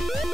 Woo!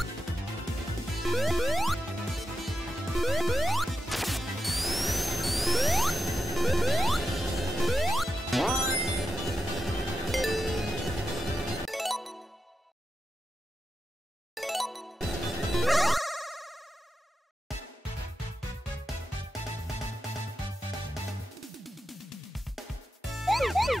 Woo!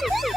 Woo!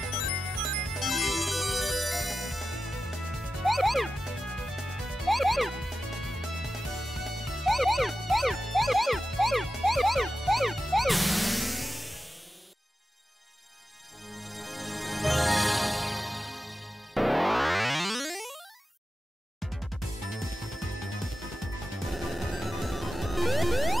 Woo!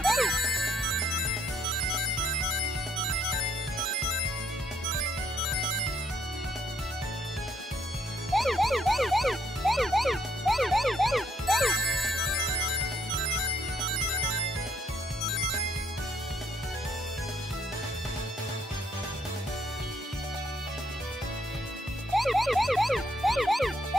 Woo!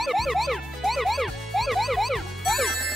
Ha ha ha ha!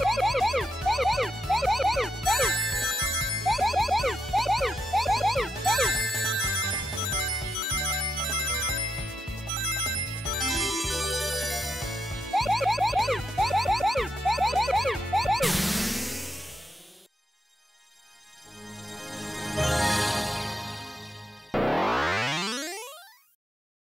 you.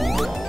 Oh.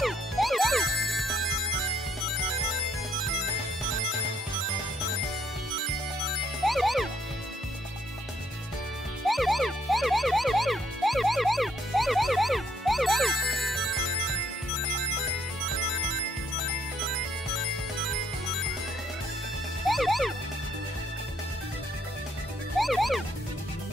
Woo!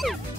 Oh!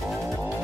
Música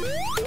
Woo!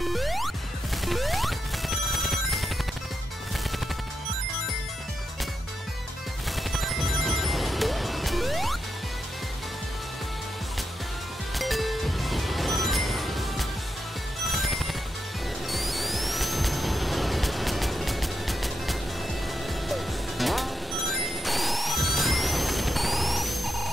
Woo!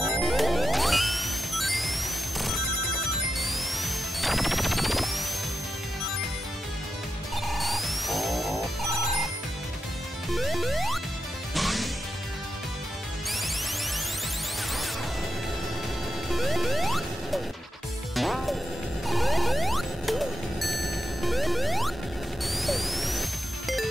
Oh!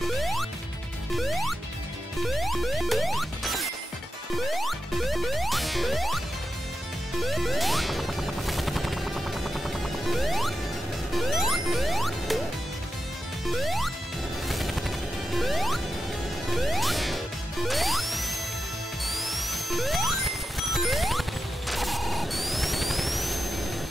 Woo!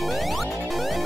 Woo!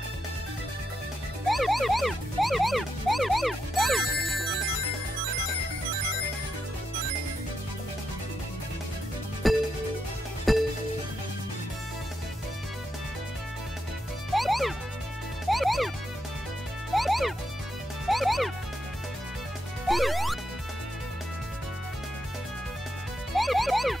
Woo!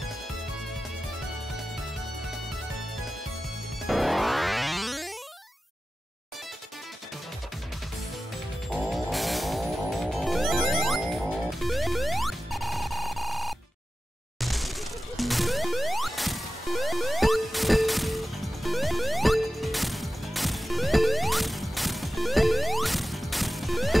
Woo!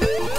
you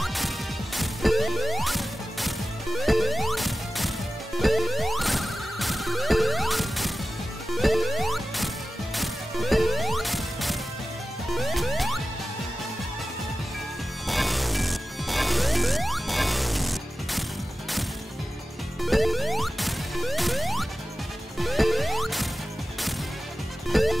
Bye.